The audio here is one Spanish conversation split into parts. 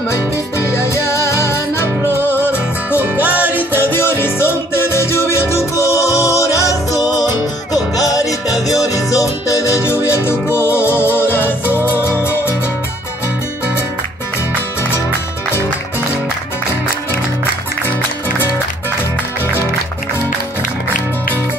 mamá y cristiana flor, con carita de horizonte de lluvia tu corazón, con carita de horizonte de lluvia tu corazón.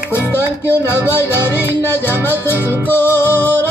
Cuentan que una bailarina llamaste su corazón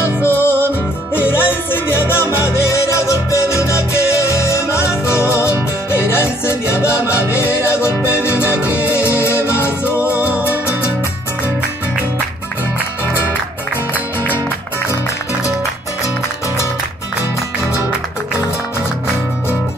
Incendiada madera, golpe de una quemazón.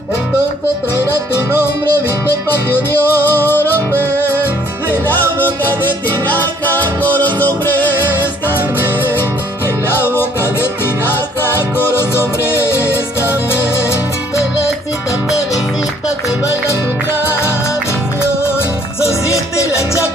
Entonces traerá tu nombre, viste patio de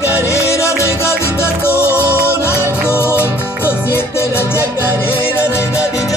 chacarera, regaditas con alcohol. Son siete la chacarera, regaditas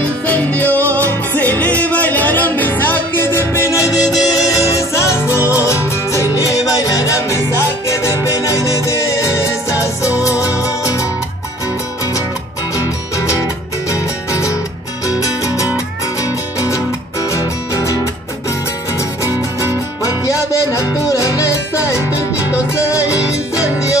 De naturaleza, el tiempito se incendió.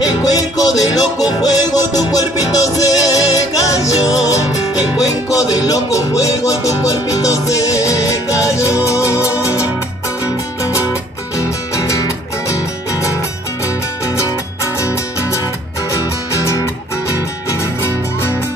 En cuenco de loco fuego tu cuerpito se cayó. En cuenco de loco fuego tu cuerpito se cayó.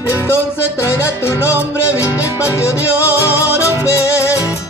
Entonces traerá tu nombre, viste el patio de oro.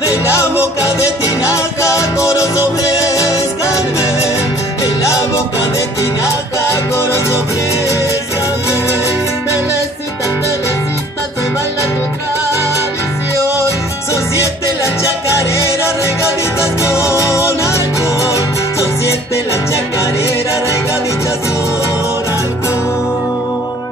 De la boca de tinaja, hombres carmen. De la boca de tinaja, coros hombres